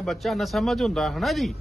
ਕਿਹਾ ਬੱਚਾ ਨਾ ਸਮਝ ਹੁੰਦਾ ਹਨਾ ਜੀ?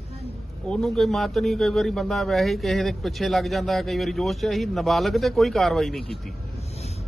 ਉਹਨੂੰ ਕੋਈ ਮਤ ਨਹੀਂ ਕਈ ਵਾਰੀ ਬੰਦਾ ਵੈਸੇ ਹੀ ਕਿਸੇ ਦੇ ਪਿੱਛੇ ਲੱਗ ਜਾਂਦਾ ਕਈ ਵਾਰੀ ਜੋਸ਼ 'ਚ ਅਸੀਂ ਨਾਬਾਲਗ ਤੇ ਕੋਈ ਕਾਰਵਾਈ ਨਹੀਂ ਕੀਤੀ।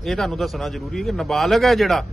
ਇਹ ਤੁਹਾਨੂੰ ਦੱਸਣਾ ਜ਼ਰੂਰੀ ਹੈ ਕਿ ਨਾਬਾਲਗ ਹੈ ਜਿਹੜਾ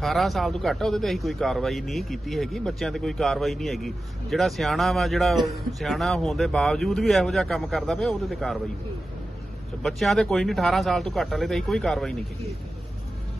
18 ਸਾਲ ਤੋਂ ਘੱਟ ਉਹਦੇ ਤੇ ਅਸੀਂ ਕੋਈ ਕਾਰਵਾਈ ਨਹੀਂ ਕੀਤੀ ਹੈਗੀ ਬੱਚਿਆਂ ਤੇ ਕੋਈ ਕਾਰਵਾਈ ਨਹੀਂ ਹੈਗੀ। ਜਿਹੜਾ ਸਿਆਣਾ ਵਾ ਜਿਹੜਾ ਸਿਆਣਾ ਹੋਣ ਦੇ ਬਾਵਜੂਦ ਵੀ ਇਹੋ ਜਿਹਾ ਕੰਮ ਕਰਦਾ ਪਿਆ ਉਹਦੇ ਤੇ ਕਾਰਵਾਈ ਹੋਈ ਬੱਚਿਆਂ ਤੇ ਕੋਈ ਨਹੀਂ 18 ਸਾਲ ਤੋਂ ਘੱਟ ਵਾਲੇ ਤੇ ਅਸੀਂ ਕੋਈ ਕਾਰਵਾਈ ਨਹੀਂ ਕੀਤੀ।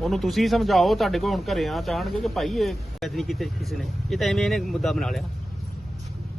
ਉਹਨੂੰ ਤੁਸੀਂ ਸਮਝਾਓ, ਤੁਹਾਡੇ ਕੋਲ ਹੁਣ ਘਰੇ ਆ ਚਾਹਣਗੇ ਕਿ ਭਾਈ ਇਹ ਸ਼ਿਕਾਇਤ ਨਹੀਂ ਕੀਤੀ ਕਿਸੇ ਨੇ। ਇਹ ਤਾਂ ਐਵੇਂ ਇਹਨੇ ਮੁੱਦਾ ਬਣਾ ਲਿਆ।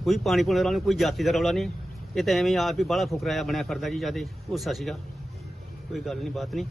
ਕੋਈ ਪਾਣੀ ਪੁਣੇ ਵਾਲਾ ਨਹੀਂ, ਕੋਈ ਜਾਤੀ ਦਾ ਰੌਲਾ ਨਹੀਂ। ਇਹ ਤਾਂ ਐਵੇਂ ਆਪ ਹੀ ਬਾਹਲਾ ਫੁਕਰਾਇਆ ਬਣਿਆ ਫਿਰਦਾ ਜੀ ਜਿਆਦੇ। ਗੁੱਸਾ ਸੀਗਾ ਕੋਈ ਗੱਲ ਨਹੀਂ, ਬਾਤ ਨਹੀਂ।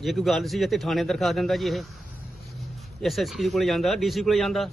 ਜੇ ਕੋਈ ਗੱਲ ਸੀ, ਇੱਥੇ ਥਾਣੇ ਦਰਖਾਸਤ ਦਿੰਦਾ ਜੀ ਇਹ। ਐਸਐਸਪੀ ਕੋਲੇ ਜਾਂਦਾ ਡੀਸੀ ਕੋਲੇ ਜਾਂਦਾ।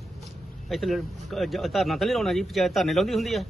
ਇੱਥੇ ਧਰਨਾ ਤਾਂ ਨਹੀਂ ਲਾਉਣਾ ਜੀ, ਪੰਚਾਇਤ ਧਰਨੇ ਲਾਉਂਦੀ ਹੁੰਦੀ ਹੈ।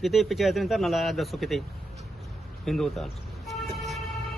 ਕਿਤੇ ਪੰਚਾਇਤ ਨੇ ਧਰਨਾ ਲਾਇਆ, ਦੱਸੋ ਕਿਤੇ। ਹਿੰਦੂਤਾਲ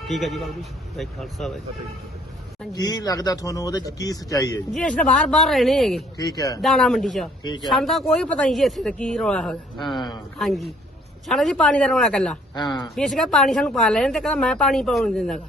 ਠੀਕ ਹੈ ਜੀ ਬਾਬੂ ਜੀ ਖਾਲਸਾ ਵਾਹਿਗੁਰੂ ਕੀ ਲੱਗਦਾ ਤੁਹਾਨੂੰ ਉਹਦੇ ਚ ਕੀ ਸਚਾਈ ਹੈ ਜੀ? ਅਸੀਂ ਤਾਂ ਬਾਹਰ ਬਾਹਰ ਰਹਿਣੇ ਹੈਗੇ। ਠੀਕ ਹੈ। ਦਾਣਾ ਮੰਡੀ 'ਚ। ਠੀਕ ਹੈ। ਸਾਨੂੰ ਤਾਂ ਕੋਈ ਪਤਾ ਨਹੀਂ ਜੀ ਇੱਥੇ ਤਾਂ ਕੀ ਰੌਲਾ ਹੋਇਆ ਹਾਂ। ਹਾਂਜੀ। ਸਾਡਾ ਜੀ ਪਾਣੀ ਦਾ ਰੌਲਾ ਕੱਲਾ ਹਾਂ। ਵੀ ਇਸ ਪਾਣੀ ਸਾਨੂੰ ਪਾ ਲੈਣ ਤੇ ਕਹਿੰਦਾ ਮੈਂ ਪਾਣੀ ਪਾਉਣ ਨਹੀਂ ਦਿੰਦਾਗਾ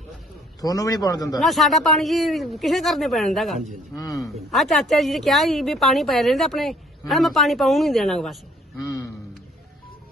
ਤੁਹਾਨੂੰ ਵੀ ਨਹੀਂ ਪਾਉਣ ਦਿੰਦਾ? ਨਾ ਸਾਡਾ ਪਾਣੀ ਜੀ ਕਿਸੇ ਕਰਨੇ ਪੈਣ ਦਿੰਦਾਗਾ ਹੂੰ। ਆ ਚਾਚਾ ਜੀ ਨੇ ਕਿਹਾ ਜੀ ਵੀ ਪਾਣੀ ਪੈ ਲੈਂਦੇ ਆਪਣੇ। ਕਹਿੰਦਾ ਮੈਂ ਪਾਣੀ ਪਾਉਣ ਨਹੀਂ ਦੇਣਾ ਬਸ। ਹੂੰ।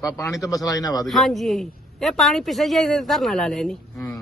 ਪਾ ਪਾਣੀ ਤੋਂ ਮਸਲਾ ਹੀ ਨਾ ਵੱਧ ਗਿਆ। ਹਾਂਜੀ। ਇਹ ਪਾਣੀ ਪਿੱਛੇ ਜੀ ਧਰਨਾ ਲਾ ਲੈਣੀ ਹੂੰ।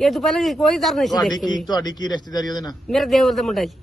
ਇਹ ਤੋਂ ਪਹਿਲਾਂ ਜੀ ਕੋਈ ਧਰਨਾ ਨਹੀਂ ਸੀ ਤੁਹਾਡੀ ਕੀ ਦੇਖੀ ਤੁਹਾਡੀ ਕੀ ਰਿਸ਼ਤੇਦਾਰੀ ਉਹਦੇ ਨਾਲ? ਮੇਰੇ ਦੇਵਰ ਦਾ ਮੁੰਡਾ ਜੀ।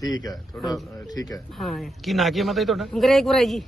ਠੀਕ ਹੈ ਤੁਹਾਡਾ ਅ, ਠੀਕ ਹੈ। ਹਾਂ। ਕੀ ਨਾਂ ਕੀ ਹੈ ਮਾਤਾ ਜੀ ਤੁਹਾਡਾ? ਅੰਗਰੇਜ਼ਪੁਰਾ ਜੀ।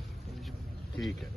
ਠੀਕ ਹੈ।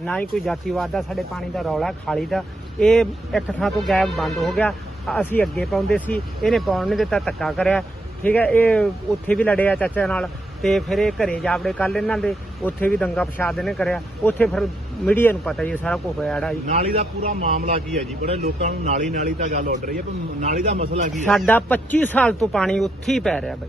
ਨਾ ਹੀ ਕੋਈ ਜਾਤੀਵਾਦ ਦਾ ਸਾਡੇ ਪਾਣੀ ਦਾ ਰੌਲਾ ਖਾਲੀ ਦਾ ਇਹ ਇੱਕ ਥਾਂ ਤੋਂ ਗੈਪ ਬੰਦ ਹੋ ਗਿਆ। ਅਸੀਂ ਅੱਗੇ ਪਾਉਂਦੇ ਸੀ ਇਹਨੇ ਪਾਉਣ ਨਹੀਂ ਦਿੱਤਾ ਧੱਕਾ ਕਰਿਆ। ਠੀਕ ਹੈ ਇਹ ਉੱਥੇ ਵੀ ਲੜਿਆ ਚਾਚਾ ਨਾਲ ਤੇ ਫਿਰ ਇਹ ਘਰੇ ਜਾਵੜੇ ਕੱਲ ਇਹਨਾਂ ਦੇ ਉੱਥੇ ਵੀ ਦੰਗਾ ਫਸਾਦ ਇਹਨੇ ਕਰਿਆ। ਉੱਥੇ ਫਿਰ ਮੀਡੀਆ ਨੂੰ ਪਤਾ ਜੀ ਸਾਰਾ ਕੁਝ ਹੋਇਆ ਜੀ। ਨਾਲੀ ਦਾ ਪੂਰਾ ਮਾਮਲਾ ਕੀ ਹੈ ਜੀ? ਬੜੇ ਲੋਕਾਂ ਨੂੰ ਨਾਲੀ ਨਾਲੀ ਤਾਂ ਗੱਲ ਉੱਡ ਰਹੀ ਹੈ ਪਰ ਨਾਲੀ ਦਾ ਮਸਲਾ ਕੀ ਹੈ? ਸਾਡਾ 25 ਸਾਲ ਤੋਂ ਪਾਣੀ ਉੱਥੇ ਹੀ ਪੈ ਰਿਹਾ ਬਾਈ।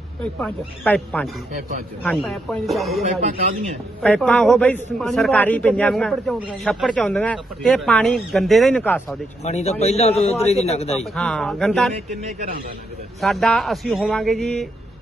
ਪਾਈਪਾਂ 'ਚ। ਪਾਈਪਾਂ 'ਚ। ਪੈਪਾਂ ਚ। ਹਾਂਜੀ। ਪੈਪਾਂ ਕਾਹਦੀਆਂ? ਪਾਈਪਾਂ ਉਹ ਬਈ ਸਰਕਾਰੀ ਪਈਆਂ ਵੀਆਂ ਛੱਪੜ ਚ ਆਉਂਦੀਆਂ ਤੇ ਪਾਣੀ ਗੰਦੇ ਦਾ ਹੀ ਨਿਕਾਸ ਆ ਉਹਦੇ ਚ। ਪਾਣੀ ਤਾਂ ਪਹਿਲਾਂ ਤੋਂ ਉਧਰ ਹੀ ਲੰਘਦਾ ਜੀ। ਹਾਂ ਗੰਦਾ ਕਿੰਨੇ ਕਿੰਨੇ ਘਰਾਂ ਦਾ ਲੱਗਦਾ ਸਾਡਾ ਅਸੀਂ ਹੋਵਾਂਗੇ ਜੀ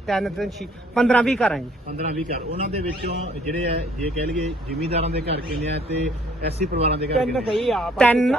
ਤਿੰਨ ਤਿੰਨ ਛੇ 15 20 ਘਰਾਂ ਜੀ। 15 20 ਘਰ। ਉਹਨਾਂ ਦੇ ਵਿੱਚੋਂ ਜਿਹੜੇ ਆ ਜੇ ਕਹਿ ਲਈਏ ਜ਼ਿਮੀਂਦਾਰਾਂ ਦੇ ਘਰ ਕਿੰਨੇ ਆ ਤੇ ਐਸੀ ਪਰਿਵਾਰਾਂ ਦੇ ਘਰ ਕਿੰਨੇ ਆ? ਤਿੰਨ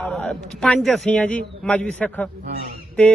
ਪੰਜ ਅਸੀਂ ਆ ਜੀ ਮਜਬੀ ਸਿੱਖ। ਹਾਂ। ਤੇ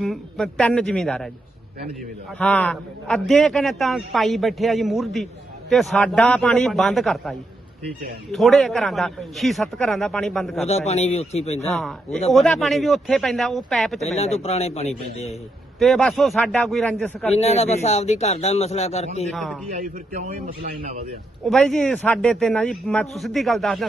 ਮ, ਤਿੰਨ ਜ਼ਿਮੀਂਦਾਰ ਆ ਜੀ। ਤਿੰਨ ਜ਼ਿਮੀਂਦਾਰ। ਹਾਂ ਅੱਧੇ ਕਨੇ ਤਾਂ ਪਾਈ ਬੈਠੇ ਆ ਜੀ ਮੂਰਦੀ ਤੇ ਸਾਡਾ ਪਾਣੀ ਬੰਦ ਕਰਤਾ ਜੀ। ਠੀਕ ਹੈ ਥੋੜੇ ਘਰਾਂ ਦਾ 6-7 ਘਰਾਂ ਦਾ ਪਾਣੀ ਬੰਦ ਕਰਤਾ ਉਹਦਾ ਜੀ। ਪਾਣੀ ਵੀ ਉੱਥੇ ਹੀ ਪੈਂਦਾ। ਹਾਂ ਉਹਦਾ ਪਾਣੀ ਵੀ ਉੱਥੇ ਪੈਂਦਾ ਉਹ ਪੈਪ ਚ ਪਹਿਲਾਂ ਪੈਂਦਾ ਤੋਂ ਜੀ। ਪੁਰਾਣੇ ਪਾਣੀ ਪੈਂਦੇ ਆ ਇਹ। ਤੇ ਬਸ ਉਹ ਸਾਡਾ ਕੋਈ ਰੰਜਸ ਕਰਕੇ ਇਹਨਾਂ ਦਾ ਬਸ ਵੀ- ਆਪਦੀ ਘਰ ਦਾ ਮਸਲਾ ਕਰਕੇ। ਦਿੱਕਤ ਕੀ ਆਈ ਫਿਰ ਕਿਉਂ ਇਹ ਮਸਲਾ ਇੰਨਾ ਵਧਿਆ? ਉਹ ਬਾਈ ਜੀ ਸਾਡੇ ਤੇ ਨਾ ਜੀ ਮੈਂ ਤੁਹਾਨੂੰ ਸਿੱਧੀ ਗੱਲ ਦੱਸਦਾ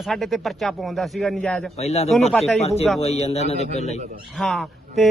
ਸਾਡੇ ਤੇ ਪਰਚਾ ਪਾਉਂਦਾ ਸੀਗਾ ਨਜਾਇਜ਼। ਪਹਿਲਾਂ ਤੋਂ ਤੁਹਾਨੂੰ ਪਰਚੇ ਪਤਾ ਹੀ ਪਰਚੇ ਹੋਊਗਾ। ਪਵਾਈ ਜਾਂਦਾ ਇਹਨਾਂ ਦੇ ਪਹਿਲਾਂ ਹੀ। ਹਾਂ ਤੇ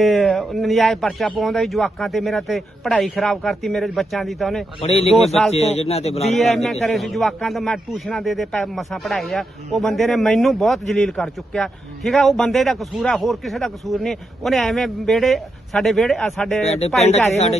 ਨਜਾਇਜ਼ ਪਰਚਾ ਪਾਉਂਦਾ ਸੀ ਜਵਾਕਾਂ ਤੇ ਮੇਰਾ ਤੇ ਪੜ੍ਹਾਈ ਖਰਾਬ ਕਰਤੀ ਮੇਰੇ ਬੱਚਿਆਂ ਦੀ ਤਾਂ ਉਹਨੇ। ਪੜ੍ਹੇ ਲਿਖੇ ਦੋ ਸਾਲ ਬੱਚੇ ਤੋਂ ਜਿਨ੍ਹਾਂ ਤੇ ਬਲਾਤਕਾਰ BA ਦੇ ਕਰੇ ਸੀ ਜਵਾਕਾਂ ਦਾ ਮੈਂ ਟਿਊਸ਼ਨਾਂ ਦੇ ਦੇ ਪੈ- ਮਸਾਂ ਪੜ੍ਹਾਏ ਆ। ਉਹ ਬੰਦੇ ਨੇ ਮੈਨੂੰ ਬਹੁਤ ਜਲੀਲ ਕਰ ਚੁੱਕਿਆ। ਠੀਕ ਆ ਉਹ ਬੰਦੇ ਦਾ ਕਸੂਰ ਆ ਹੋਰ ਕਿਸੇ ਦਾ ਕਸੂਰ ਨਹੀਂ। ਉਹਨੇ ਐਵੇਂ ਵਿਹੜੇ ਸਾਡੇ ਵਿਹੜੇ ਸਾਡੇ ਸਾਡੇ ਪਿੰਡ ਚ ਭਾਈਚਾਰੇ ਸਾਡੇ ਨੂੰ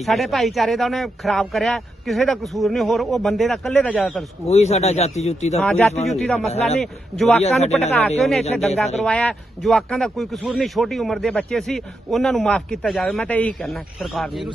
ਚ ਸਾਡੇ ਭਾਈਚਾਰੇ ਦਾ ਉਹਨੇ ਖਰਾਬ ਕਰਿਆ। ਕਿਸੇ ਦਾ ਕਸੂਰ ਨਹੀਂ ਹੋਰ ਉਹ ਬੰਦੇ ਦਾ ਇਕੱਲੇ ਦਾ ਜ਼ਿਆਦਾਤਰ ਕਸੂਰ। ਕੋਈ ਸਾਡਾ ਜਾਤੀ ਜੁੱਤੀ ਦਾ ਹਾਂ ਕੋਈ ਜਾਤੀ ਸਬੰਧ ਜੁੱਤੀ ਦਾ ਨਹੀਂ। ਮਸਲਾ ਨਹੀਂ। ਵਧੀਆ ਜਵਾਕਾਂ ਨੂੰ ਨਾਲ ਭਟਕਾ ਕੇ ਉਹਨੇ ਜਾਂਦੇ ਇੱਥੇ ਆ ਦੰਗਾ ਸਾਰੇ। ਕਰਵਾਇਆ। ਜਵਾਕਾਂ ਦਾ ਕੋਈ ਕਸੂਰ ਨਹੀਂ ਛੋਟੀ ਉਮਰ ਦੇ ਬੱਚੇ ਸੀ ਉਹਨਾਂ ਨੂੰ ਮਾਫ ਕੀਤਾ ਜਾਵੇ। ਮੈਂ ਤਾਂ ਇਹੀ ਕਹਿਣਾ ਸਰਕਾਰ ਨੂੰ।